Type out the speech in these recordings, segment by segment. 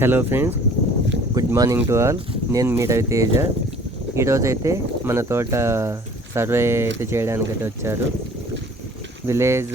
Hello friends good morning to all నేను మీ రవి తేజ. ఈరోజైతే మన తోట సర్వే అయితే చేయడానికి uh, అయితే వచ్చారు విలేజ్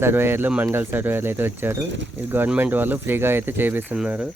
సర్వేయర్లు మండల్ సర్వేయర్లు అయితే వచ్చారు. ఇది గవర్నమెంట్ వాళ్ళు ఫ్రీగా అయితే చేపిస్తున్నారు.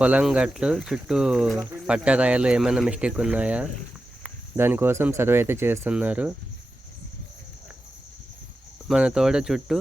పొలం గట్లు చుట్టూ పట్టరాయలు ఏమైనా మిస్టేక్ ఉన్నాయా? దానికోసం సర్వే అయితే చేస్తున్నారు. మన తోట చుట్టూ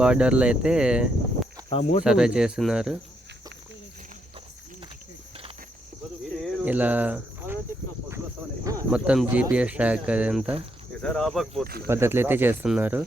బార్డర్లు అయితే సర్వే చేస్తున్నారు. ఇలా మొత్తం జీపీఎస్ ట్రాక్ అదంతా పద్ధతులు అయితే చేస్తున్నారు.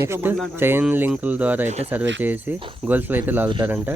నెక్స్ట్ చైన్ లింకుల ద్వారా అయితే సర్వే చేసి గోల్స్లో అయితే లాగుతారంట.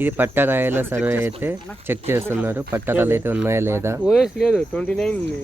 ఇది పట్టరాయల సర్వే అయితే చెక్ చేస్తున్నారు. పట్టరాలు అయితే ఉన్నాయా లేదా?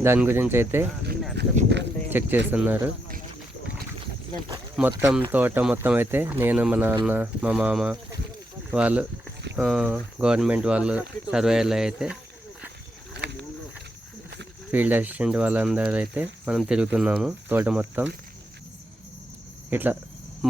దాని గురించి అయితే చెక్ చేస్తున్నారు. మొత్తం తోట మొత్తం అయితే నేను మా నాన్న మా మామ వాళ్ళు గవర్నమెంట్ వాళ్ళు సర్వేలో అయితే ఫీల్డ్ అసిస్టెంట్ వాళ్ళందరూ అయితే మనం తిరుగుతున్నాము తోట మొత్తం. ఇట్లా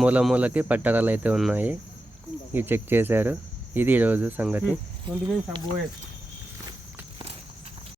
మూల మూలకి పట్టరాలు అయితే ఉన్నాయి. ఇవి చెక్ చేశారు. ఇది ఈరోజు సంగతి.